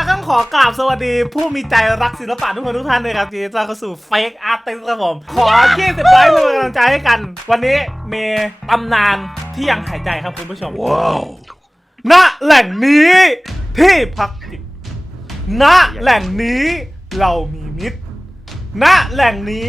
แล้วก็ขอกราบสวัสดีผู้มีใจรักศิลปะทุกคนทุกท่านเลยครับที่ต้อนเข้าสู่เฟกอาร์ติสครับผม ขอ20ไลค์เพื่อเป็นกำลังใจให้กัน วันนี้มีตำนานที่ยังหายใจครับคุณผู้ชม ว้าว ณ แหล่งนี้ที่พักจิต ณ แหล่งนี้เรามีมิตร ณ แหล่งนี้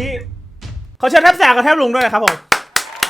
เขาเชิญแทบแสงกับแทบลุงด้วยนะครับผม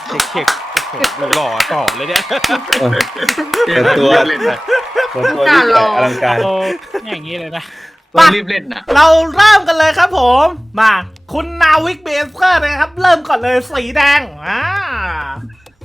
เค้กเค้ หล่อต่อเลยเนี่ยเปิดตัวเล่นนะเปิดตัวยิ่งใหญ่อลังการ โอ้อย่างนี้เลยนะ ต้องรีบเล่นนะเราเริ่มกันเลยครับผม มา คุณนาวิกเบสเกอร์นะครับ เริ่มก่อนเลยสีแดงอ่า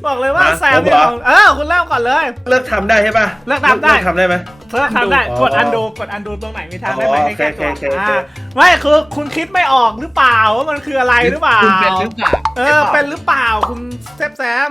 บอกเลยว่ามาแซมผมเนี่ยเหรอเออคุณเริ่มก่อนเลย เลิกทำได้ใช่ป่ะเลิกทำได้ เลิกทำได้ไหมเพื่อทำได้อ๋อกดอันดู กดอันดูตรงไหนมีทางได้ไหมอ๋อให้แก้ตัวโอเคโอเคโอเคอ่าไม่คือคุณคิดไม่ออกหรือเปล่าว่ามันคืออะไรหรือเปล่าคุณเป็นหรือเปล่า เออ เป็นหรือเปล่าคุณแซมแซม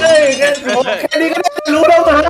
เฮ้ยแค่แค่นี้ก็ได้รู้แล้วมั้ง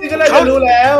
นี่ก็ได้จะรู้แล้ว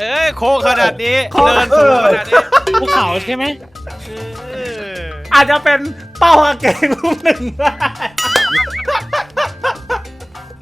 เอ้ยโค้งขนาดนี้เดินสูงขนาดนี้ภูเขาใช่ไหมเอออาจจะเป็นเป้ากางเกงลูกหนึ่งได้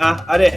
อะเอาดิ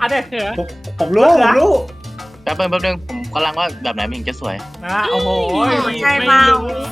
อันเด็เถอะผมผมรู้ผมรู้ แป๊บนึงแป๊บนึงผมกำลังว่าแบบไหนมันถึงจะสวย นะโอ้โหใช่เปล่า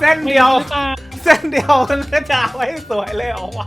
เส้นเดียวไม่รู้หรือเปล่าเส้นเดียวมันก็จะเอาไว้ให้สวยเลยเหรอวะ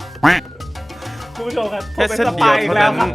คุณผู้ชมครับผมเป็นสปายอีกแล้วครับ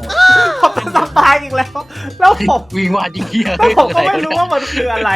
ผมเป็นสปายอีกแล้ว แล้วผมวิ่งวาดยิ่งเหี้ยแล้วผมก็ไม่รู้ว่ามันคืออะไร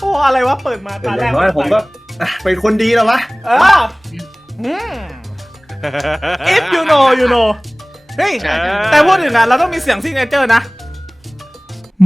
โอ้อะไรวะเปิดมาเป็นตาอแรย่ากงน้อยผมก็อะเป็นคนดีแล้ววะเอออืม if you know you know เฮ้ยใช่ใช่แต่พูดถึงนะเราต้องมีเสียงซิกเนเจอร์นะ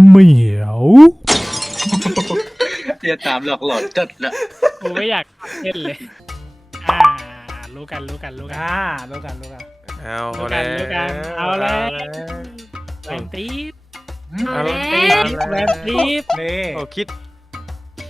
เหมียวเรียตามหลอกหลอนจัดละกูไม่อยากเล่นเลยอ่ารู้กันรู้กันรู้กันอ่ารู้กันรู้กันเอารู้กัแล้นวรู้กันเอาแล้วแลนตีฟเอาแล้วตีฟแลนตีฟนี่โอ้คิด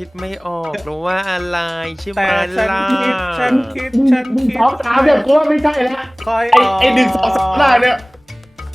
คิดไม่ออกหรือว่าอะไรใช่ไหมแต่ฉันล่ะคิดฉันคิดฉันคิดสองสามเนี่ยกูว่าไม่ใช่แล้วคอยไอ้ไอ้หนึ่งสองสามหน้าเนี่ย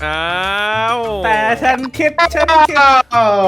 อ้าวแต่ฉันคิดฉันคิดอ้าว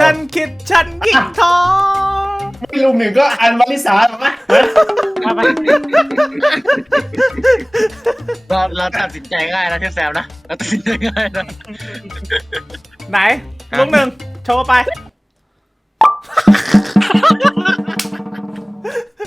ฉันคิดฉันยิ่งท้อไม่ลุงหนึ่งก็อันวลิสาหรอไหมเอาไปเราเราตัดสินใจง่ายนะเทพแซมนะเราตัดสินใจง่ายนะไหนลุงหนึ่งโชว์ไป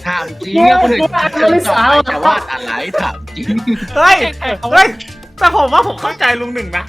ถามจริงอะคนอื่นจะวาดอะไรถามจริงเฮ้ยเฮ้ยแต่ผมว่าผมเข้าใจลุงหนึ่งนะ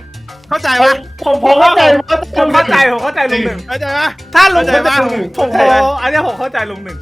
เข้าใจปะผมผมว่าผมผมเข้าใจผมเข้าใจลุงหนึ่งเข้าใจปะถ้าลุงเข้าใจปะผมผมอันเนี้ยผมเข้าใจลุงหนึ่ง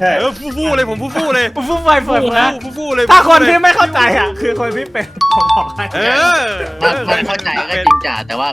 ใช่เออฟูฟูๆเลยผมฟูฟูๆเลยฟุ่มไฟเฟิร์นนะฟูฟูๆเลยถ้าคนที่ไม่เข้าใจอะ คือคนที่เป็นผมบอกให้เออมันมันเข้าใจก็จริงจ่าแต่ว่า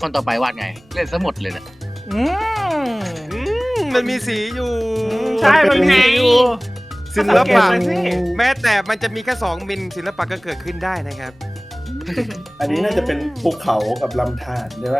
คนต่อไปวาดไง เล่นซะหมดเลยนะอืมอื มมันมีสีอยู่ใช่ มันมีอยู่ ศิลสังเกตปะเลยสิ แม้แต่มันจะมีแค่สองมิลศิลปะก็เกิดขึ้นได้นะครับอันนี้น่าจะเป็นภูเขากับลำธารใช่ไหม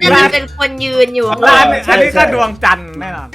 นี่น่าจะเป็นคนยืนอยู่ข้างร้านบนนี้อันนี้ก็ดวงจันทร์แน่นอน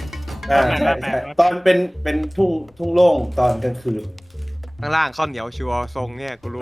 อ่าใช่ใช่ตอนเป็นเป็นทุ่งทุ่งโล่งตอนกลางคืน ข้างล่างข้าวเหนียวชัวร์ทรงเนี่ยกูรู้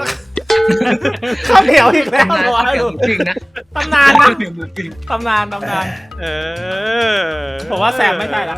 ข้าวเหนียวอีกแล้วตำเหรนานอเกี่ยวกับจริงนะตำนานนะเกี่ยวกับจริงตำนานตำนาน เออผมว่าแซมไม่ใช่ละ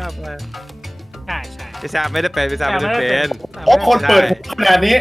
ใช่ใช่พี่แซมไม่ได้เป็นพี่แซมไม่ได้เป็นโอ้คนเปิดขนาดนี้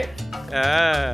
เออ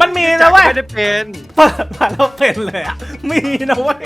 มันมีพี่แซนะมเว้ยไม่ได้เป็นเปิดมาแล้วเป็นเลยอะมีนะเว้ย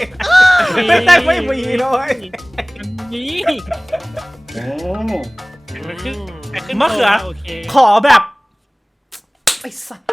ไม่ได้ไม่มีนะเว้ยมันมีอืมมันขึ้นแต่ขึ้นมะเขือโอเคขอแบบไอ้สัตว์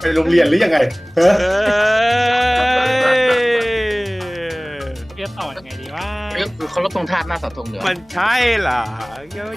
ไปโรงเรียนหรือยังไงเฮ้ยเอ้ยเรียกต่อยังไงดีว่าก็คือเขาลบตรงธาตุหน้าเสาธงเหลืองมันใช่เหรอ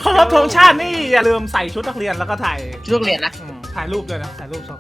เคารพธงชาตินี่อย่าลืมใส่ชุดนักเรียนแล้วก็ถ่ายช่วงเรียนนะอืมถ่ายรูปด้วยนะถ่ายรูปชอบ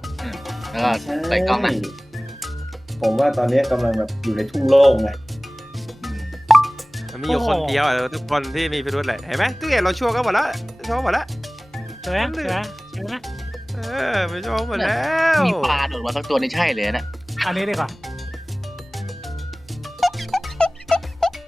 แล้วก็ใส่กล้องนะผมว่าตอนนี้กำลังแบบอยู่ในทุ่งโล่งไงมันมีอยู่คนเดียวอะทุกคนที่มีพิรุธเลยเห็นไหมตู้เย็นเราชั่วกันหมดแล้วชั่วหมดแล้ว เจอไหมเจอไหมเจอไหมเออไม่ชั่วหมดแล้วมีปลาโดดมาสักตัวนี่ใช่เลยนะอันนี้ดีกว่า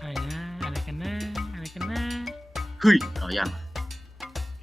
อะไรนะอะไรกันนะอะไรกันนะเฮ้ยเอายัง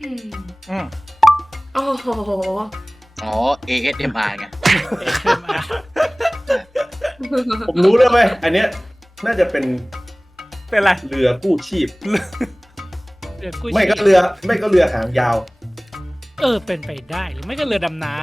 อืมอืมโอ้โหอ๋อ ASMR ไงเพิ่มอะผมรู้แล้วเว้ยอันเนี้ยน่าจะเป็นเป็นไรเรือกู้ชีพเรือกู้ชีพไม่ก็เรือไม่ก็เรือหางยาว เออเป็นไปได้หรือไม่ก็เรือดำน้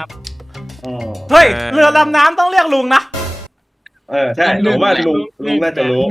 อ๋อเฮ้ยเรือดำน้ำต้องเรียกลุงนะำเออใช่ผมว่าลุงลุงน่าจะรู้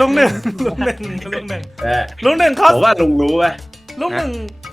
ลุงหนึ่งลุงหนึ่งลุงหนึ่งเออลุงหนึ่งเขาผมว่าลุงรู้ไหมลุงหนึ่ง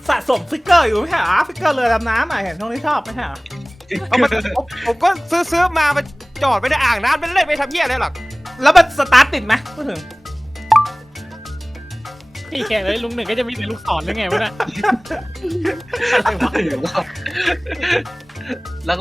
สะสมฟิกเกอร์อยู่ไม่ใช่เหรอฟิกเกอร์เรือดำน้ำอะเห็นช่วงนี้ชอบไม่ใช่เหรอเอามาผมผมก็ซื้อซื้อมามันจอดไว้ในอ่างน้ำไม่ได้เล่นไม่ทำเหี้ยอะไรหรอกแล้วมันสตาร์ทติดไหมพูดถึง พี่แค่เลยลุงหนึ่งก็จะมีแต่ลูกศรหรือไงวะเนี่ย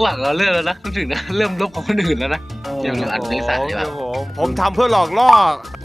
หลังๆเราเริ่มแล้วนะรู้สึกนะเริ่มลบของคนอื่นแล้วนะอย่างเราอัดในสายดีกว่า โอ้โหผมทำเพื่อหลอกล่อ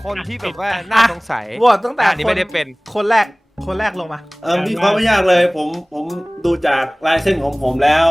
คนที่แบบว่าน่าสงสัยโหวตตั้งแต่อันนี้ไม่ได้เป็น คนแรกคนแรกลงมา เออวิเคราะห์ไม่ยากเลย ผมผมดูจากลายเส้นของผมแล้ว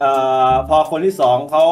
เอ่อพอคนที่สองเขา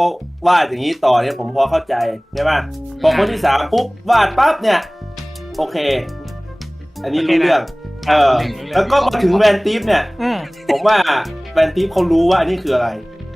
วาดอย่างนี้ต่อเนี่ยผมพอเข้าใจใช่ไหมพอคนที่สามปุ๊บวาดปั๊บเนี่ย โอเค อันนี้รู้เรื่องเออแล้วก็มาถึงแวนตีฟเนี่ย อืมผมว่าแวนตีฟเขารู้ว่าอันนี้คืออะไร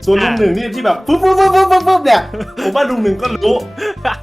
ส่วนลุงหนึ่งนี่ที่แบบปุ๊บปุ๊บปุ๊บปุ๊บปุ๊บปุ๊บเนี่ยผมว่าลุงหนึ่งก็รู้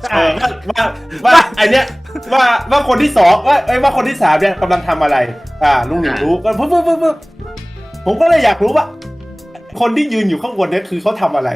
ใช่เออว่าว่าว่าไอเนี้ยว่าว่าคนที่สองว่าไอ้ยว่าคนที่สามเนี่ยกำลังทำอะไร อ่าลุงหนึ่งรู้ก็ปุ๊บปุ๊บปุ๊บปุ๊บผมก็เลยอยากรู้ว่า คนที่ยืนอยู่ข้างบนเนี่ยคือเขาทำอะไร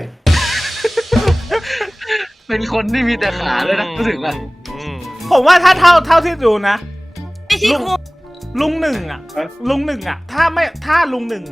เป็นคนที่มีแต่ขาเลยนะรู้สึกว่าอืมผมว่าถ้าเท่าเท่าที่ดูนะ ไม่ใช่ครูลุงหนึ่งอะเอ๊ะลุงหนึ่งอะ ถ้าไม่ถ้าลุงหนึ่ง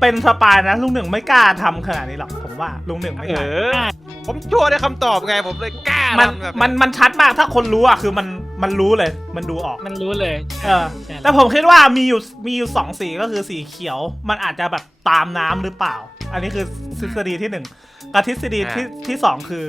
เป็นสปายนะ ลุงหนึ่งไม่กล้าทำขนาดนี้หรอกผมว่า ลุงหนึ่งไม่เอกล้าอ ผมชัวร์ในคำตอบไงผมเลยกล้ามันทำแบบมันมันชัดมากถ้าคนรู้อะคือมันมันรู้เลย มันดูออก มันรู้เลยเออแต่ผมคิดว่ามีอยู่มีอยู่สองสีก็คือสีเขียว มันอาจจะแบบตามน้ำหรือเปล่า อันนี้คือทฤษฎีที่หนึ่งกับทฤษฎีที่ที่สองคือ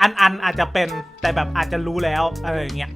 อันอันอาจจะเป็นแต่แบบอาจจะรู้แล้วอะไรอย่างเงี้ย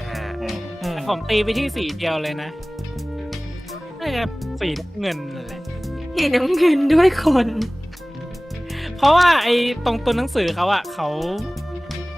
อ่าอืม ผมตีไปที่สีเดียวเลยนะน่าจะสีน้ำเงินนั่นแหละเห็นน้ำเงินด้วยคน เพราะว่าไอ้ตรงตัวหนังสือเขาอะเขา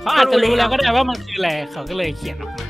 เขาอาจจะรู้แล้วก็ได้ว่ามันคืออะไรเขาก็เลยเขียนออกมา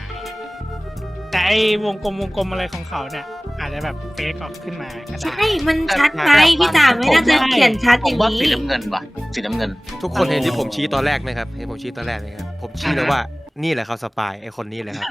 แต่ไอ้วงกลมวงกลมอะไรของเขาเนี่ย อาจจะแบบเฟกออกขึ้นมาก็ได้ ใช่ มันชัดไปพี่จ๋าไม่น่าจะเขียนชัดผอมย่างว่านี้สีน้ำเงินว่ะสีน้ำเงิน ทุกคนเห็นที่ผมชี้ตอนแรกไหมครับเห็นผมชี้ตอนแรกไหมครับผมชี้แล้วว่า นี่แหละเขาสปายไอ้คนนี้เลยครับ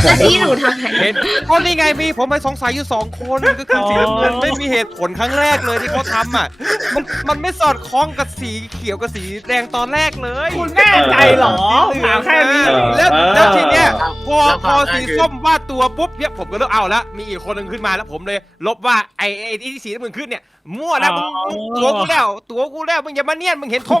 แล้วที่หนูทำไงเห็นก็นี่ไงพี่ผมไปสงสัยอยู่สองคนก็คือสีน้ำเงินไม่มีเหตุผลครั้งแรกเลยที่เขาทำอะมันมันไม่สอดคล้องกับสีเขียวกับสีแดงตอนแรกเลยคุณแน่ใจเหรอถามแค่นี้เออแล้วแล้วทีเนี้ยพอแล้วพก็อสีส้มวาดตัวปุ๊บเนี่ยผมก็เริ่มเอาละมีอีกคนหนึ่งขึ้นมาแล้วผมเลย ลบว่าไอ้ไอ้ที่สีน้ำเงินขึ้นเนี่ย มั่วนะมึงมึงตัวกูแล้ว ตัวกูแล้วมึงอย่ามาเนียนมึงเห็นทง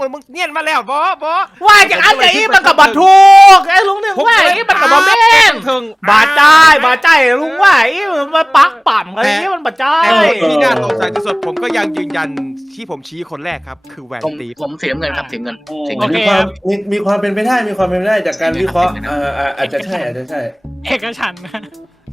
เลยมึงเนียนมาแล้วบอบอว่าอย่างนั้นอย่างนี้มันกับบทถูกไอ้ลุงหนึ่งว่าอย่างนี้มันกับบทแม่นเทิงบาจ้ายบาจ้ายลุงว่าไอ้มันมาปักปั่มอะไรอย่างนี้มันบาจ้าแต่ยคนที่น่าสงสัยที่สุดผมก็ยังยืนยันที่ผมชี้คนแรกครับ คือแหวนผมตีฟผมสีน้ำเงินครับสีน้ำเงินสีโอน้ำเคเงิน มีความมีมีความเป็นไปได้มีความเป็นไปได้จากการวิเคราะห์อ่าอ่าอาจจะใช่อาจจะใช่ เอกฉันท์นะ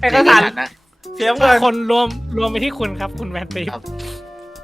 เอกสารนะเสียงเงินคนรวมรวมไปที่คุณครับ คุณแวนตีครับ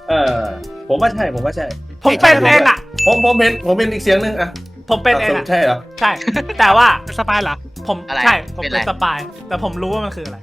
เออผมว่าใช่ผมว่าใช่ ผมเป็นเองอะ ผมผมเป็นผมเป็นอีกเสียงหนึ่งอะผมเป็นเองสรุอะปใช่เหรอใช่ แต่ว่าสปายเหรอผมอะไรใช่ผมเป็นเป็นอะไร สปาย แต่ผมรู้ว่ามันคืออะไร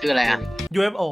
คืออะไรอะ UFO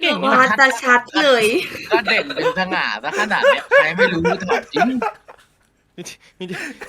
เก่งว่านะจะชัดเลย ก็เด่นเป็นสง่าซะขนาดเนี้ยใครไม่รู้ถอดจริง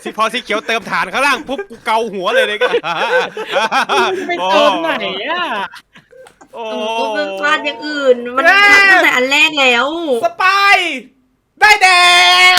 สีพอสีเขียวเติมฐานข้างล่างปุ๊บกูเกาหัวเลยเลยก็ ไปเติมไหนอะ โอ้โอ้เป็นวาดอย่างอื่น มันชัดตั้งแต่อันแรกแล้ว สปายได้แดง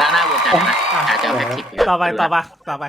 ตาหน้าวัวจันนะอาจจะเอาแพ็กทิกต่อไปต่อไปต่อไป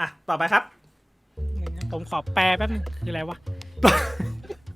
อะ ต่อไปครับ ผมขอแปลแป๊บนึงคืออะไรวะ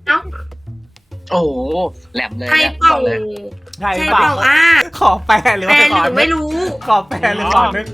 เอ้าโอ้โหแหลมเลยใช่นี่ยเปล่าบอกเลยใช่ใช่เปเปล่าล่าอะขอแปลหรือแฟว่านหขอนูไม่รู้ ขอแปลหรือขอนึก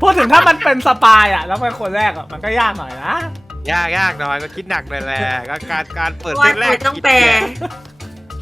พูดถึงถ้ามันเป็นสปายอะ แล้วเป็นคนแรกอะมันก็ยากหน่อยนะ ยากยากหน่อยก็คิดหนักหน่อยแหละก็การการเปิดว่าเส้นแรกต้องแปล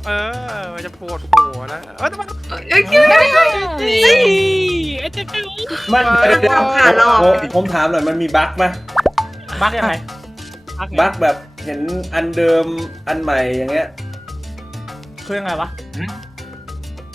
เออ มันจะปวดหัวนะเออแต่มันเอ้ยคิดไม่ได้เฮ้ยไอ้เจ๊เจ้ามันเออเดี๋ยวเอาขาหลอกผมผมถามหน่อยมันมีบั๊กไหมบักยังไงพักไงบั๊กแบบเห็นอันเดิมอันใหม่อย่างเงี้ยคือยังไงวะ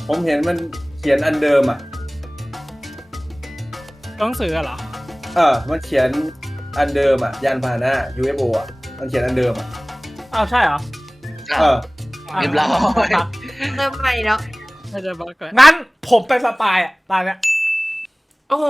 ผมเห็นมันเขียนอันเดิมอะต้องสื่อเหรอเออมันเขียน อันเดิมอะยานพาหนะ UFO อะมันเขียนอันเดิมอะอ้าวใช่เหรอเออเรียบร้อยบักเริ่มใหม่แล้ว ไม่จะบอกก่อนงั้นผมเป็นสปายอะตอนเนี้ย โอ้โห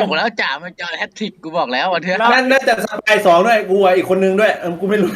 บอกแล้วจ่ามันจะแฮตทริกกูบอกแล้วอะเธอแล้วนั่นน่าจะสปายสองด้วยกูอะอีกคนนึงด้วยเออกูไม่รู้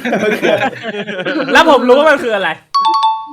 แล้วผมรู้ว่ามันคืออะไร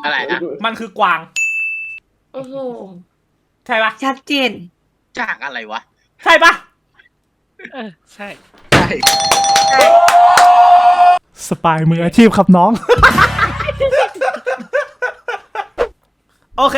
อะไรอะมันคือกวาง โอ้โห ใช่ปะชัดเจนจากอะไรวะ ใช่ปะ เออใช่ ใช่สปายมืออาชีพครับน้อง โอเค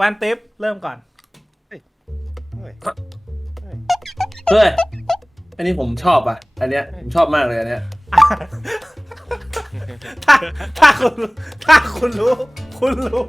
วันติปเริ่มก่อน เฮ้ยอันนี้ผมชอบอะ อันเนี้ยผมชอบมากเลยอันเนี้ยถ้าถ้าคุณถ้าคุณรู้ คุณรู้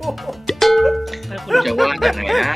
ถ้าคุณจะว่ายังไงนะ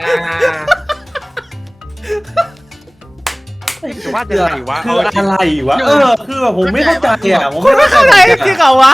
จะว่ายังไงวะคืออะไรวะ เออ คือแบบผมไม่เข้าใจอะผมคุณไม่เข้าใจจจริงเหรอวะ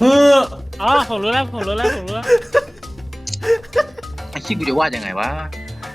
คืออ๋อผมรู้แล้วผมรู้แล้วผมรู้แล้วไอ้คิดกูจะว่ายังไงวะ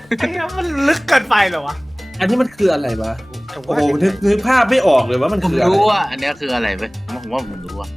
ไอ้เหี้ยมันลึกเกินไปเหรอวะอันนี้มันคืออะไรวะจะโอ้ว่าโหยังไงนึกนึกภาพไม่ออกเลยว่ามันผมคืออะไรรู้ว่าอันเนี้ยคืออะไรเว้ยผมว่าผมว่าผมรู้ว่า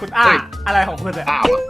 คุณอ้าเฮ้ยอะไรของคุณเนี่ยอ้าวอะ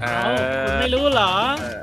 เอเอ้าอคุณไม่รู้เหรอ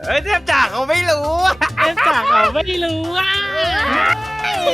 เอ้ยเทพจากเขาไม่รู้อะเอ็มจากเขาไม่รู้อะ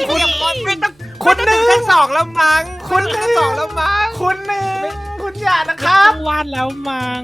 คุณไม่ต้องคุณหนึ่ง ชั้นสองแล้วมั้งคุณหนึ่ชั้งนสองแล้วมั้งคุณหนึ่งคุณอย่านะครับ ต้องวาดแล้วมั้ง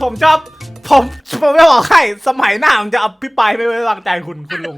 ผมชอบผมผมจะบอกให้สมัยหน้าผมจะอภิปรายไม่ไว้วางใจคุณคุณลุง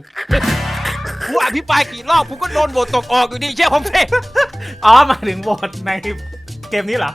กูอภิปรายกี่รอบกูก็โดนโหวตตกออกอยู่ดีเชื่อผมสิอ๋อหมายถึงโหวตในเกมนี้เหรอ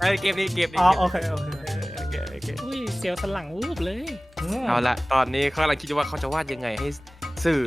เอ้ยเกมนี้เกมนี้อ๋อโอเคโอเคโอเคโอเคอุ้ยเสียวสนหลังวูบเลย มเอาละตอนนี้เขากำลังคิดว่าเขาจะวาดยังไงให้สื่อ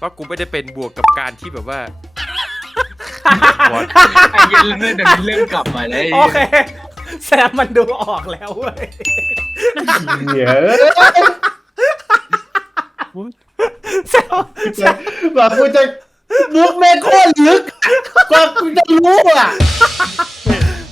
ว่ากูไม่ได้เป็นบวกกับการที่แบบว่า ไอ้เหี้ย็นเรื่องเดี๋ยวนี้เริ่มกลับมาเลยโอเคแซมมันดูออกแล้วเว้ยเดี๋ยวแซมแซมแบบกูจะมุกแม่งโคตรลึกกว่ากูจะรู้อะ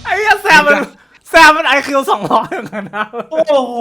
ไอ้เหี้ยแซมมันแซมมันไอคิวสองร้อยเหมือนกันนะ โอ้โห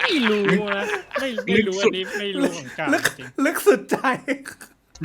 ไม่รู้นะไม่ไม่รู้อันนี้ไม่รู้ของกลางลึกจริงลึกสุดใจ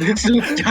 ลึกสุดใจ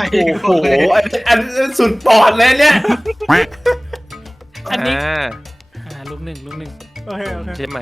โอ้โหอันอันอันสุดปอดเลยเนี่ยอันนี้อ่าอ่าลูกหนึ่งลูกหนึ่งโอเคโอเคใช่ไหม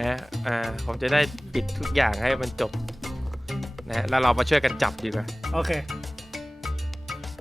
อ่าผมจะได้ปิดทุกอย่างให้มันจบนะฮะแล้วเรามาช่วยกันจับดีกว่าโอเค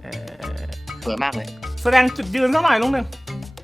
เออสวยมากเลย แสดงจุดยืนสักหน่อยลุงหนึ่ง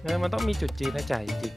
เออมันต้องมีจุดจีนนะใจจริง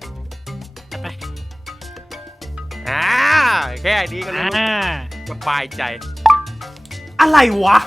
แค่นี้ก็รู้อ่าสบายใจอะไรวะ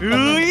เฮ้ย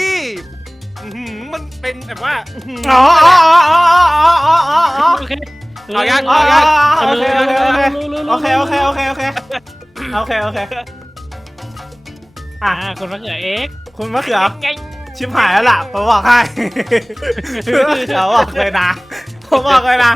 อื้อหือมันเป็นแบบว่าอื้อหืออ๋ออ๋ออ๋ออ๋ออ๋ออ๋ออ๋อ โอเคเอายังอ๋อเอายังโอเคโอเคโอเครู้รู้รู้โอเค โอเค โอเค โอเค โอเค โอเค อะอ่าคนมะเขือเอ็กซ์คุณมะเขือไงชิบหายแล้วล่ะผมบอกให้เดี๋ยวบอกเลยนะผมบอกเลยนะ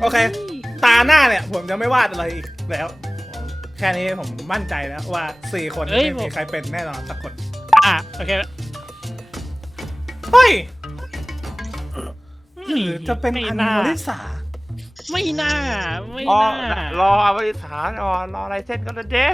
โอเคตาหน้าเนี่ย ผมจะไม่วาดอะไรอีกแล้ว แค่นี้ผมมั่นใจแล้วว่าสี่คนไม่มีใครเป็นแน่นอนสักคน อ่าโอเคเฮ้ยหรือจะเป็นไม่อันน่าลิสาไม่น่าไม่รอน่ารออวริษานรอรออะไรเส้นก็ได้เด้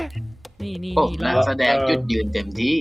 นี่นี่โอ้นี่นัลกแสดงจุดยืนเต็มที่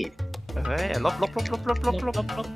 เฮ้ยลบลบลบลบลบลบบลลบบลบลบ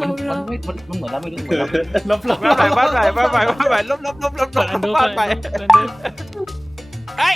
มันมันไม่มันมันเหมือนเราไม่รู้เหมือนเราลบลบมาไปมาไปมาไปมาไปลบลบลบลบลเปิดอันบดูมาเปิดไปอันดูเปิดอันดูเฮ้ย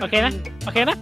โอเคนะโอเคนะ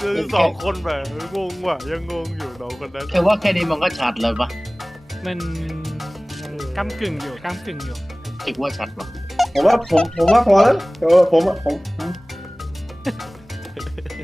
คือสองคนแบบงงว่ะยังงงอยู่สองคนนั้นแต่ว่าแค่นี้มันก็ชัดเลยปะมันมันกำกึ่งอยู่กำกึ่งอยู่คิดว่าชัดปะผมว่าผมผมว่าพอแล้วเออผมอะผมผม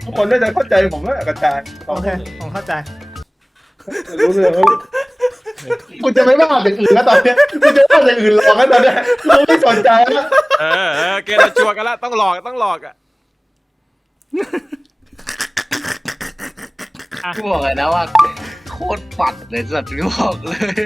ทุกคนน่าจะเข้าใจผมแล้วกระจายโอเคผมเข้าใจ รู้เรื่องแล้วกูจะไม่ว่าอย่างอื่นแล้วตอนเนี้ยกูจะว่าอย่างอื่นหลอกแล้วตอนเนี้ยกูไม่สนใจแล้วเออเออเกเราชัวร์กันแล้วต้องหลอกต้องหลอกอะกูบอกเลยนะว่า โคตรปัดเลยสัตว์ที่บอกเลย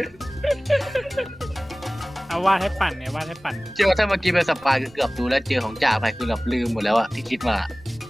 เอาวาดให้ปั่นเนี่ยวาดให้ปั่น เจอว่าถ้าเมื่อกี้เป็นสปายคือเกือบดูแล้วเจอของจ่าไปคือแบบลืมหมดแล้วอะที่คิดมา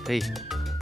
เฮ้ย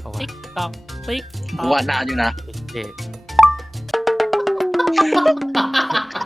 เอาวะติ๊กตอกติ๊กตกูอกว่านานอยู่นะ เอ๊ะ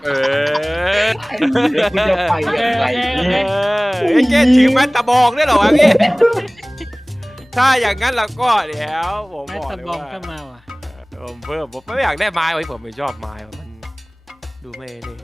เออกูจะไปยังไงเออไอ้เจ๊ถือแม่ตะบองด้วยเหรอวะพี่ ถ้าอย่างนั้นเราก็เดี๋ยวผมแม่บอกตะเลยบองว่าก็มาว่ะผมเพิ่มผมไม่อยากได้ไม้ไว้ผมไม่ชอบไม้ว่ะมันดูไม่นี่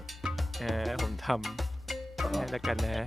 เออผมทำให้แล้วกันนะ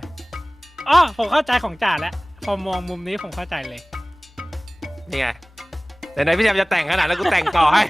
อ๋อผมเข้าใจของจ่าแล้ว พอมองมุมนี้ผมเข้าใจเลยนี่ไงแต่ไหนพี่แซมจะแต่งขนาดแล้วกูแต่งต่อให้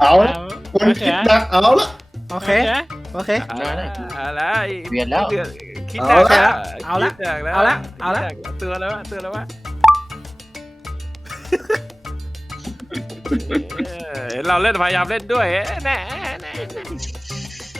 เอาละเอาคนคิดหนักเอาละ โอเค โอเคอะไรอะไรเวียนแล้ว คิดหนักแล้วเอาละคิดหนักแล้วเอาละเอาละคิดหนักเตือนแล้วว่าเตือนแล้วว่าเออเห็นเราเล่นพยายามเล่นด้วยแน่แน่แน่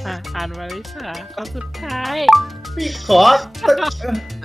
อะอ่านมาลิสาข้อสุดท้ายพี่ขอ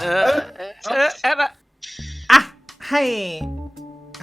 เออเออเออเอออะให้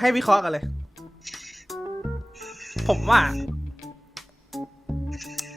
ให้วิเคราะห์กันเลย ผมว่า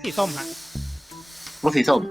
สีส้มอะลูกสีส้ม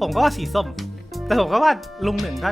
ผมก็ว่าสีส้ม แต่ผมก็ว่าลุงหนึ่งก็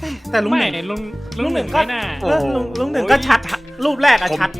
เอ๊ะแต่ลุงหไม่นึ่ง ลุงลุลุงงหหนึ่นึ่งงก็ ไม่น่าเออลุงลุงหนึ่งก็ชัดรูปแรกอะชัด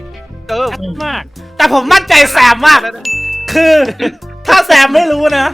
เออ ชัดมากแต่ผมมั่นใจแซมมาก คือ ถ้าแซมไม่รู้นะ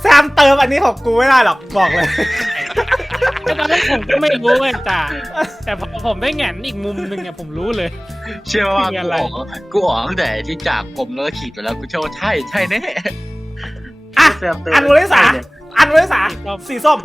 แซมเติมอันนี้ของกูไม่ได้หรอกบอกเลย แต่ตอนแรกผมก็ไม่รู้เว้ยจ่าแต่พอผมได้แหงนอีกมุมหนึ่งเนี่ยผมรู้เลย เชื่อว่ามีกูอะไร ออกกูออกตั้งแต่ที่จากผมแล้วขีดไปแล้วกูเชื่อว่าใช่ใช่แน่อะแซมเติมอันวลิสาอันวลิสาสีส้ม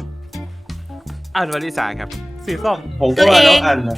อันวลิสาครับ สีส้มผมก็ว่าน้องอันนะ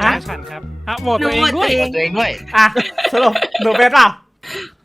อะฉันครับอะโหวตหนูตัวเองโหวตด้วยตัวเองตัวเองด้วยอะสรุปหนูเป็นเปล่า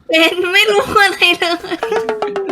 เป็นไม่รู้อะไรเลย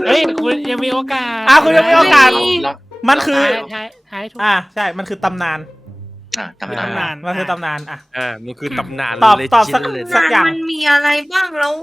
เฮ้ยคุณยังมีโอกาสอะคุณยังมีโอกาสไม่มีแล้ว มันคือ ท้ายท้ายท้ายถูกอะใช่ มันคือตำนานอะตำตำนานานนมันคือตำนานอะ อ่ามันคือตำนานตอบเลยตอบสักเลยสักอย่าง มันมีอะไรบ้างแล้ว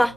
อะ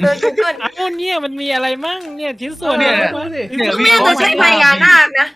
เจอกูเกิลอ้าวเนี่ยมันมีอะไรมั่งเนี่ยชิ้นส่วนเนี่ยเนี่ยรู้สิเนี่ยแม่จะใช้พญานาคนะ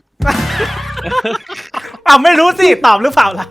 อ้าวไม่รู้สิตอบหรือเปล่าล่ะ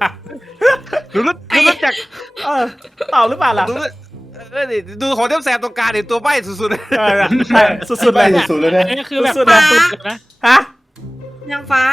รู้รู้รู้จักเออตอบหรือเปล่าล่ะรู้เออนี่ดูของเทพแซมตรงกลางนี่ตัวใบ้สุดเออใช่สุดๆไปเลย สุดๆเลยนะ อันนี้คือแบบสุดๆนะปืนเลยนะฮะ นางฟ้า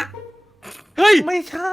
ๆเฮ้ยไม่ใช่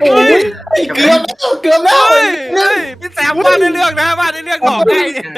โอ้ยเกือบแล้วเกือบแล้วเฮ้ยเฮ้ยพี่แซมวาดในเรื่องนะวาดในเรื่องหลอกได้เนี่ย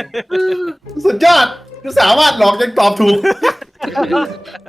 สุดยอดกูสามารถหลอกยังตอบถูก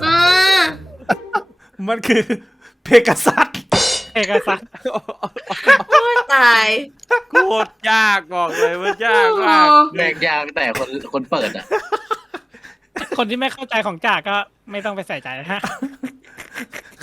เออมันคือเพกาซัสเอกสารตายโคตรยากบอกเลยมันยากมากแรงยากแต่คนคนเปิดอะคนที่ไม่เข้าใจของจ่าก็ไม่ต้องไปใส่ใจนะฮะ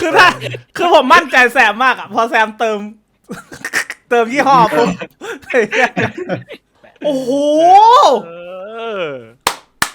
คือถ้าคือผมมั่นใจแซมมากอะ พอแซมเติม เติมยี่ห้อปุ๊บโอ้โห เออ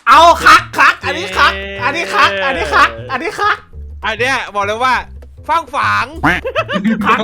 เอาคักคักอันนี้คัก อันนี้คัก อันนี้คัก อันนี้คัก อันเนี้ยบอกเลยว่าฟังฝางคัก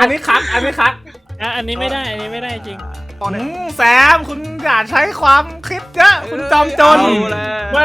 อันนี้คัก อันนี้คักอะอันนี้ไม่ได้ อันนี้ไม่ได้จริงอืมแซมคุณอย่าใช้ความคิดเยอะ คุณจอมจนเอาแล้วไม่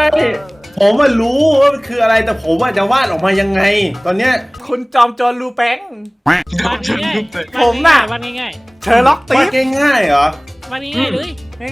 ผมว่ารู้ว่ามันคืออะไรแต่ผมว่าจะวาดออกมายังไง ตอนเนี้ย คุณจอมจนรูแป้งวันง่ายๆผมน่ะวันง่ายเชอร์ล็อกตีวาดฟง่ายๆเหรอ ๆวันง่ายๆเลย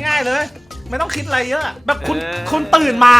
ง่ายๆเลย ไม่ต้องคิดอะไรเยอะ แบบคุณคุณตื่นมา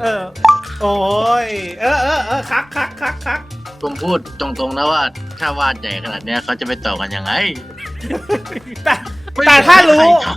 เออ โอ้ย เออเออเออคักคักคักคักผมพูดตรงๆนะว่าถ้าวาดใหญ่ขนาดเนี้ยเขาจะไปต่อกันยังไงแต่ไม่แต่ถ้ารู้ใคท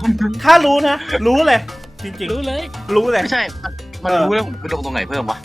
ถ้ารู้นะ รู้เลย จริงรู้เลย ๆ รู้เลยำไม่ใช่มัน มันเออรู้แล้วผมไปลงตรงไหนเพิ่มวะ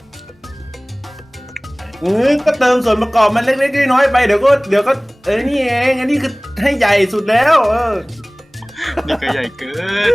อืมก็เติมส่วนประกอบมันเล็กๆน้อยๆไปเดี๋ยวก็เดี๋ยวก็เอ้ยนี่เองอันนี้คือให้ใหญ่สุดแล้ว เออนี่ก็ใหญ่เกิน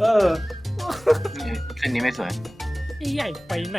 เออเส้นนี้ไม่สวยใหญ่ไปไหน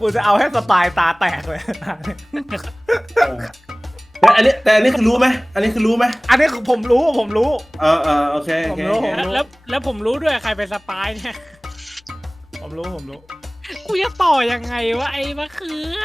กูจะเอาให้สไตล์ตาแตกเลย แต่อันนี้แต่อันนี้คือรู้ไหมอันนี้คือรู้ไหมอันนี้คือผมรู้ผมรู้ เออเออโอเคโอเคผมรู้โอเคผมแล้วแล้วแล้วผมรู้ด้วยใครเป็นสปายเนี่ย ผมรู้ผมรู้ กูจะต่อยังไงวะไอ้มะเขือ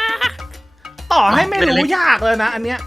ต่อให้ไม่รู้ยากเลยนะอันเนี้ย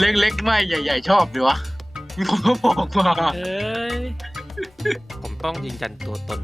เล็กๆไม่ใหญ่ ๆ ชอบดีวะผมก็บอกมาเอ้ยผมต้องยืนยันตัวตน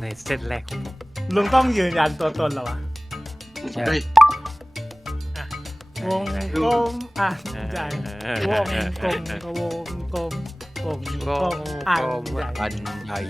ในเส้นแรกของผมลุงต้องยืนยันตัวตนเหรอวะเฮ้ย วงกลมอะใหญ่วงกลมก็วงกลมวงกลมอะใหญ่อันใหญ่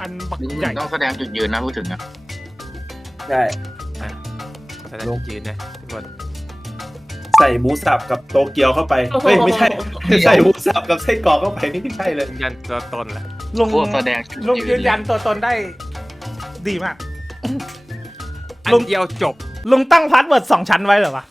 อันบักใหญ่ต้องแสดงจุดยืนนะพูดถึงอะใช่แสดงยืนนะทุกคนใส่หมูสับกับโตเกียวเข้าไปเฮ้ยไม่ใช่ใส่หมูสับกับไส้กรอกเข้าไปนี่ไม่ใช่เลยยืนยันตัวตนแหละลุงแสดงลงยืนยันตัวตนได้ ดีมากลุงเดียวจบลุงตั้งพาสเวิร์ดสองชั้นไว้เหรอวะ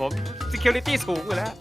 ผม security สูงอยู่แล้ว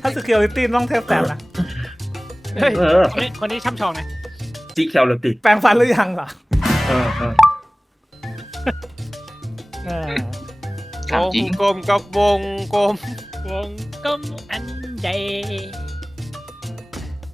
ถ้า security ต้องเทพแซมนะเฮ้ย เออคนนี้คนนี้ช่ำชองนะซีแคลติแปลงฟันหรือยังเหรอเออเออ เออถามจริง กลมกับวงกลมวงกลมอันใหญ่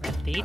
แมนติส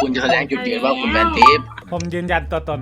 คุณจะแสดงจุดยืนว่าคุณแมนทิปผมยืนยันตัวตน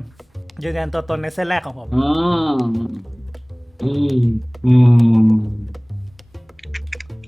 ยืนยันตัวตนในเส้นแรกของผม อืม อืมอืม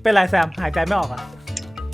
เป็นไรแซมหายใจไม่ออกอะ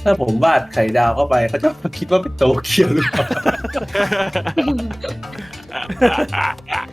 ถ้าผมวาดไข่ดาวเข้าไปเขาจะคิดว่าเป็นโตเกียวหรือเปล่า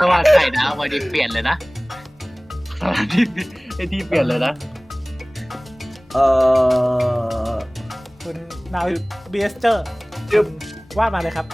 ก็ว่าไข่ดาวมาดีเปลี่ยนเลยนะไอ้ที่เปลี่ยนเลยนะเออคุณนาวิเบียสเจอร์จึ๊บวาดมาเลยครับ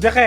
เจ๊แค่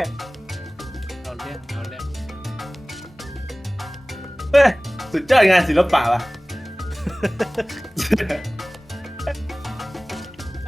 สุดยอดงานศิลปะว่ะ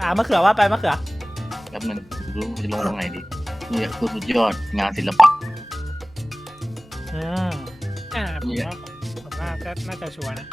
อ่ามะเขือว่าไปมะเขือแล้วมันรู้จะลงตรงไหนดีนี่คือสุดยอดงานศิลปะอืมอ่าผมเนี่ยว่าผมว่าก็น่าจะชัวร์นะ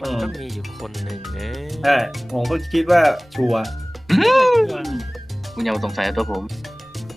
มันก็มีอยู่คนหนึ่งเนใช่ผมก็คิดว่าชัวร์ชัวร์ คุณอย่ามาสงสัยตัวผม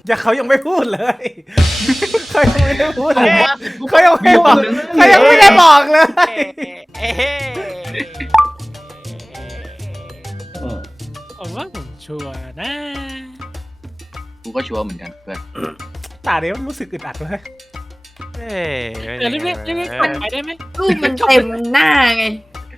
อย่าเขายังไม่พูดเลย เขายังไม่ได้พูดผเลมยว่าเขายังไม่บอกเขายังไม่ได้บอกเลยเอ้ยอืมผมว่าผมชัวร์นะกูก็ชัวร์เหมือนกันเพื่อนตาเนี้ยรู้สึกอึดอัดเลยเอ้ยเดี๋ยวรีบๆรีบๆปัดไปได้ไหมรูปมันเต็มหน้าไง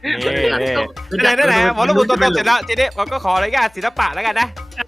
นี่นี่นั่นแหละหมอระบุตัวตนเสร็จแล้วทีนี้ผมก็ขออนุญาตศิลปะแล้วกันนะ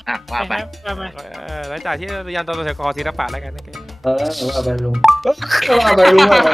อะว่าไปครับมาเออหลังจากที่ยันตัวตนเสร็จขอศิลปะแล้วกันนะแก เออว่าไปลุงว่าไปลุงว่าไป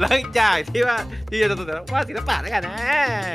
หลังจากที่ว่าที่ยันตัวตนเสร็จแล้วว่าศิลปะแล้วกันนะ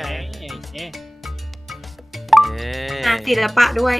เอ้ยเอ้ยงานศิลปะด้วย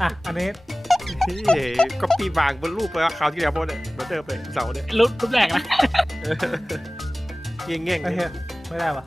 อะ อันนี้ก็ปีบางบนรูปไปว่าคราวที่แล้วโพสเนี่ยเหมือนเดิมเลยเสาเนี่ยรูปรูปแรกนะเงี้ยเงี้ยไม่ได้วะ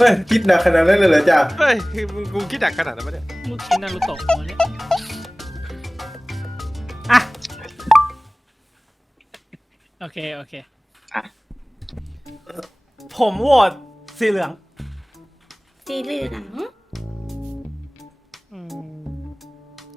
เฮ้ยคิดหนักขนาดนั้นเลยเหรอจ้าเฮ้ยมึงกูคิดหนักขนาดนั้นปะเนี่ยลูกชิ้นนารูโตะตัวเนี้ยอะ โอเค โอเค ผมโหวตสีเหลือง สีเหลืองอืม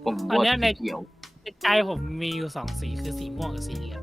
ผมตอนว่าเนี้ยใน สีเขียว ในใจผมมีอยู่สองสีคือสีม่วงกับสีเหลือง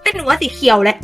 แต่หนูว่าสีเขียวแหละ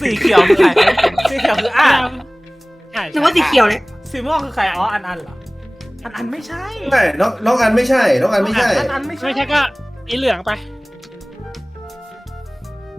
สีเขียวคือใครสีเขียวคืออะใช่หนูว่าสีเขียวแหละสีม่วงคือใครอ๋ออันอันเหรออันอันไม่ใช่ใช่น้องน้องอันไม่ใช่ น้องอันไม่ใช่ อันอันไม่ใช่ไม่ใช่ก็สีเหลืองไป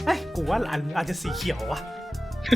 เฮ้ยกูว่าอันอาจจะสีเขียววะ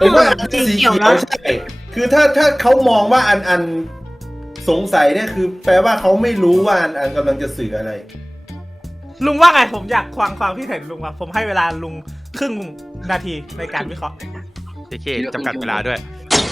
ผมว่าสีเขียวใช่คือถ้าถ้าเขามองว่าอันอันสงสัยเนี่ยคือ แปลว่าเขาไม่รู้ว่าอันอันกำลังจะสื่ออะไร ลุงว่าไงผมอยากฟังความคิดเห็นลุงว่ะผมให้เวลาลุง ครึ่งนาทีในการวิเคราะห์โอเคจำกัดเวลาด้วย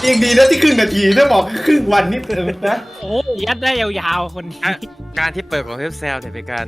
ยังดีนะที่ครึ่งนาทีถ้าบอกครึ่งวันนิดนึงนะโอ้ยัดได้ยาวๆคนนี้อะ การที่เปิดของเฮลเซลเนี่ยเป็นการ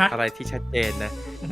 ฮะ อะไรที่ชัดเจนนะ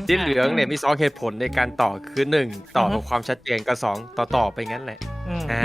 สีเหลืองเนี่ยมีสองเหตุผลในการต่อคือหนึ่งต่ออือฮึกับความชัดเจนกับสองต่อต่อไปงั้นแหละ อืมอ่า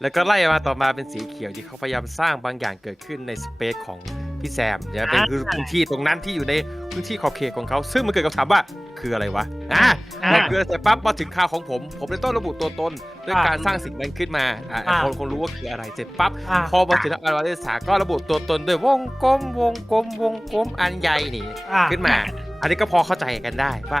แล้วก็ไล่มาต่อมาเป็นสีเขียวที่เขาพยายามสร้างบางอย่างเกิดขึ้นในสเปซของพี่แซมเดี๋ยวเป็นคือพื้นที่ตรงนั้นที่อยู่ในพื้นที่ขอบเขตของเขา ซึ่งมันเกิดคำถามว่า คืออะไรวะอ่าอ่าพอเกิดเสร็จปั๊บมาถึงข่าวของผม ผมเลยต้องระบุตัวตนด้วยการสร้างสิ่งนั้นขึ้นมาอ่าอ่าคนคงรู้ว่าคืออะไรเสร็จปั๊บอะพอมาถึงอันวาเลสาก็ระบุตัวตนด้วยวงกลมวงกลมวงกลมอันใหญ่นี่ อะ ขึ้นมา อันนี้ก็พอเข้าใจกันได้ว่า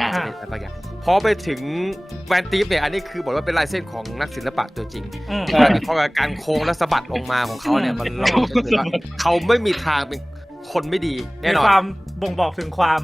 อ่าจะเป็นอะไรบางอย่างพอไปถึงแวนตีฟเนี่ย อันนี้คือบอกว่าเป็นลายเส้นของนักศิลปะตัวจริงอืมการวิเคราะห์กับการโค้งและสะบัดลงมาของเขาเนี่ย มันเราจะเห็นว่าเขาไม่มีทางเป็นคนไม่ดีแน่มีนอน ความบ่งบอกถึงความ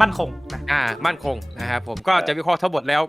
มั่นคงนะอ่า มั่นคงนะครับผมก็จะวิเคราะห์ทั้งหมดแล้ว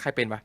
ใครเป็นวะ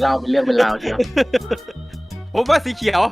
เล่าเป็นเรื่องเป็นราวเชียวผมว่าสีเขียว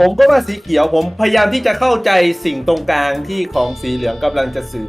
ผมก็ว่าสีเขียวผมพยายามที่จะเข้าใจสิ่งตรงกลางที่ของสีเหลืองกำลังจะสื่อ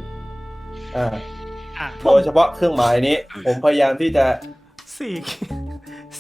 อ่าอะโดยเฉพาะเครื่องหมายนี้ ผมพยายามที่จะ สี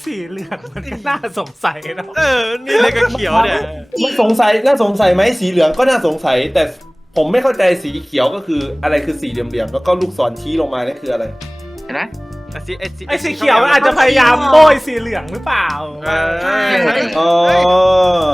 สีเหลืองมันก็น่าสงสัยเนาะเออ นี่เลยกับเขียวเนี่ย มันสงสัยน่าสงสัยไหมสีเหลืองก็น่าสงสัย แต่ ผมไม่เข้าใจสีเขียวก็คืออะไรคือสีเหลี่ยมๆ แล้วก็ลูกศรชี้ลงมานี่คืออะไร เห็นไหมแต่สีไอ้สีไอ้สีเขียวมันอาจจะพยายามโบยสีเหลืองหรือเปล่า เออใช่อ๋อ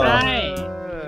ใช่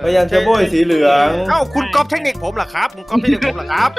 พยายามจะโบยสีเหลืองเอ้าคุณก๊อปเทคนิคผมเหรอครับคุณก๊อปเทคนิคผมเหรอครับ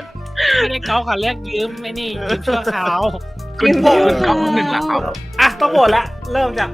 ไม่ได้เขาเขาเรียกยืมไอ้นี่ยืมชั่วคราวคุณบอกคุณเขาหนึ่งหลักเอาอะต้องโหวตละเริ่มจาก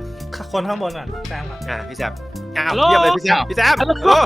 คนข้างบนก่อนแซมก่อนอ่าพี่แซมอ้าวเยี่ยมเลยพี่แซมพี่แซมฮัลโหลโอ้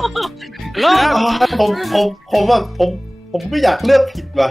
ฮัลโหลอ่าผมผมผมอะผมผมไม่อยากเลือกผิดว่ะ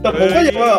แต่ผมก็ยังว่า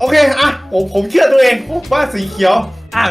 โอเคอะผมผมเชื่อตัวเองผมว่าสีเขียว อะเอ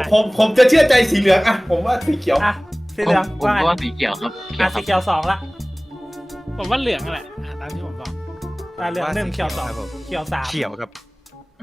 อผมผมจะเชื่อใจสีเหลืองอะผมว่าสีเขียวอะสีเหลืองผมว่าไงก็ว่าสีเขียวครับเขียอะวครัสีบเขียวสองละผมว่าเหลืองนั่นแหละอะตามที่ผมบอกอะเหลืองหนึ่งเขียวสองครับผมเขียวสามเขียวครับ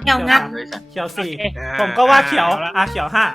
เงางับด้วยสัตว์เขียวสี่โอเคผมก็ว่าเขียวอะเขียวห้า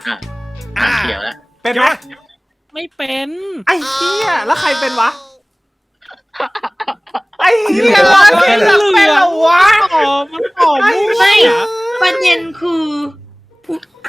อะเขียวแล้วเป็นไหมไม่เป็นไอ้เหี้ยแล้วใครเป็นวะไอ้เหี้ยสีเหลืองแล้วสีเหลืองเป็นเหรอวะอ๋อมันต่อมั่วไม่ ประเด็นคือ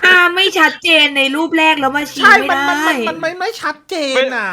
อาไม่ชัดเจนในรูปแรกแล้วมาชี้ใช่ไม่มันได้มันมันมันไม่ไม่ชัดเจนอะ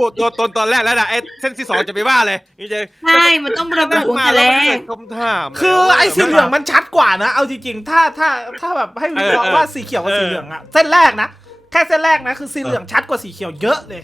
บทตัวตนตอนแรกแล้วนะไอ้เส้นที่สองจะไปว่าเลยนี่จะใช่มันต้องระบุตั้งมาแต่แล้แรวมันเกิกดคำถามคือไอ้สีเหลืองมันชัดกว่านะเอาจริงๆถ้าถ้าถ้าแบบให้วิเคราะห์ว่าสีเขียวกับสีเหลืองอะเส้นแรกนะแค่เส้นแรกนะคือสีเหลืองชัดกว่าสีเขียวเยอะเลย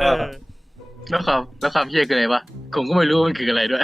เออแล้วความแล้วความเฮี้ยคืออะไรวะผมก็ไม่รู้ว่ามันคืออะไรด้วย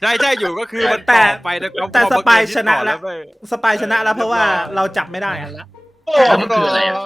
ใช่ใช่อยู่ก็คือมันแต่ต่อไปนะครัแต่พอสปายบังเอิญชนะต่อแล้วไปสปายชนะแล้วเพราะว่าเราจับไม่ได้อะโอ้ แล้วมันคืออะไรอะ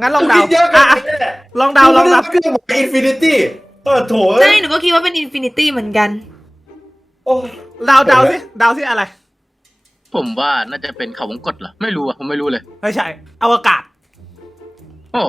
งั้นลองเดาคิดเยอะเกิอะนอะไปเนี่ยลองเดาลองเดาเครื่องหมายอินฟินิตี้เออโถเอ้ใช่ยหนูก็คิดว่าเป็นอินฟินิตี้เหมือนกัน โอ้เดาเดาสิเดาสิอะไรผมว่าน่าจะเป็นเขาวงกตเหรอ ไม่รู้อะผมไม่รู้เลย ไม่ใช่อวกาศ โอ้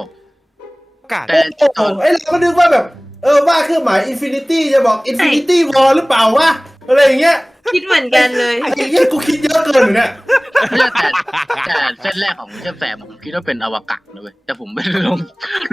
อากาศแต่ โอ้ไอยเราก็นึกว่าแบบ เออว่าเครื่องหมายอินฟินิตี้จะบอกอินฟินิตี้วอลหรือเปล่าวะอะไรอย่างเงี้ย คิดเหมือนกันเลยไอ้เงี้ยกูคิดเยอะเกินอยู่เนี่ยไม่ใช่แต่แต่เส้นแรกของเชฟแซมผมคิดว่าเป็นอวกาศนะเว้ยแต่ผมไม่ได้ลง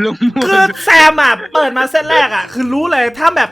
ลงมืคือแซมอะเปิดมาเส้นแรกอะ คือรู้เลยถ้าแบบ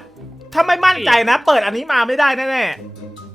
ถ้าไม่มั่นใจนะ เปิดอันนี้มาไม่ได้แน่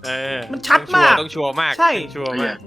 เออมันชัดมากต้องชัวร์มากใช่ ต้องชัวร์มาก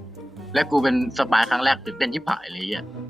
และกูเป็นสปายครั้งแรกตื่นเต้นชิบหายเลยอะโ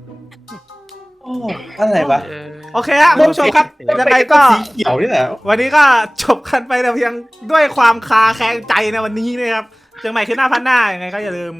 อ้อะไรวะเออๆโอเคฮะคุณผู้ชมครับยังไงก็ สีเขียวนี่แหละ วันนี้ก็จบกันไปแต่เพียงด้วยความคาแคงใจในวันนี้นะครับเจอใหม่ขึ้นหน้าพันหน้ายังไงก็อย่าลืม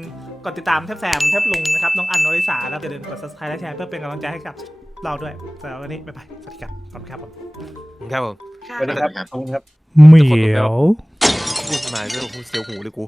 กดติดตามแทบแซมแทบลุงนะครับน้องอันนริสาแล้วอย่าลืมกด subscribe และแชร์เพื่อเป็นกำลังใจให้กับเราด้วยสำหรับวันนี้บ๊ายบายสวัสดีครับขอบคุณครับผมครับผมสวัสดีครับขอบคุณครับ เหมียว พูดมาเรื่องเสียวหูเลยกู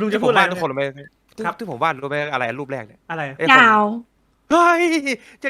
ลุงจะพูดอะไรที่ผมวาทุกคนรู้ไหมครับที่ผมวาดรู้ไหมอะไรรูปแรกเนี่ยอะไร ไอ้คน ดาว เฮ้ยจะ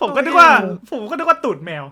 ผมก็นึกว่า ผมก็นึกว่าตูดแมว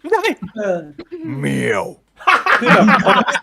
ไม่ได้เออเมียวคือแบบ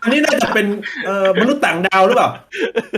อันนี้น่าจะเป็นเอ่อมนุษย์ต่างดาวหรือเปล่า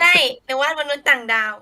ได้แต่ว่ามนุษย์ต่างดาว